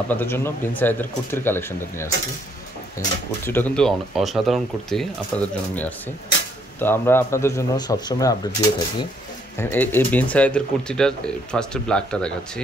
আপনাদের জন্য বিন সাইদের কুর্তির কালেকশনটা নিয়ে আসছি। এখানে কুর্তিটা কিন্তু অসাধারণ কুর্তি আপনাদের জন্য নিয়ে আসছি। তো আমরা আপনাদের জন্য সবসময় আপডেট দিয়ে থাকি। এই এই বিন সাইদের কুর্তিটা ফার্স্টে ব্ল্যাকটা দেখাচ্ছি।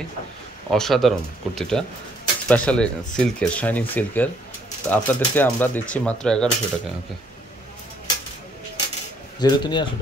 অসাধারণ কুর্তিটা স্পেশাল সিল্কের শাইনিং সিল্কের তো আপনাদেরকে আমরা দিচ্ছি মাত্র এগারোশো টাকা ওকে যেহেতু নিয়ে আসো।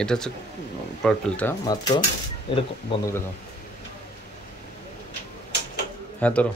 এটা হচ্ছে পার্পেলটা মাত্র এটা বন্ধ করে দাও। হ্যাঁ ধরো।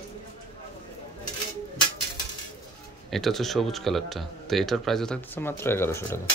এটা হচ্ছে সবুজ কালারটা। তো এটার প্রাইসও থাকতেছে মাত্র এগারোশো টাকা।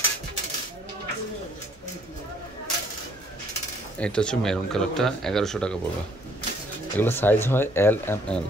এটা হচ্ছে মেরুন কালারটা, এগারোশো টাকা পড়বে। এগুলো সাইজ হয় L M L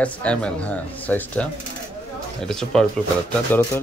S M L হ্যাঁ সাইজটা এটা হচ্ছে পার্পল কালারটা। ধরো তো।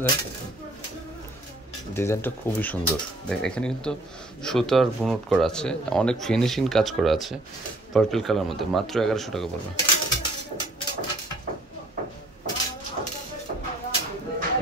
ডিজাইনটা খুবই সুন্দর। দেখ এখানে কিন্তু সুতার বুনট করা আছে, অনেক ফিনিশিং কাজ করা আছে পার্পল কালার মধ্যে, মাত্র এগারোশো টাকা পড়বে।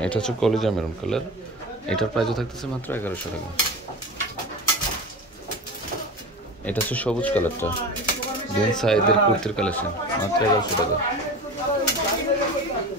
এটা হচ্ছে কলিজা মেরুন কালার, এটার প্রাইসও থাকতেছে মাত্র এগারোশো টাকা। এটা হচ্ছে সবুজ কালারটা ডিন সাইদের কুর্তির কালেকশন মাত্র এগারোশো টাকা।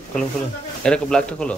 খুলুন খুলুন এরকম ব্ল্যাকটা খোলো।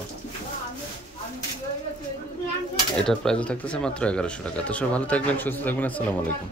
এটার প্রাইসও থাকতেছে মাত্র এগারোশো টাকা। তো সব ভালো থাকবেন সুস্থ থাকবেন আসসালামু আলাইকুম।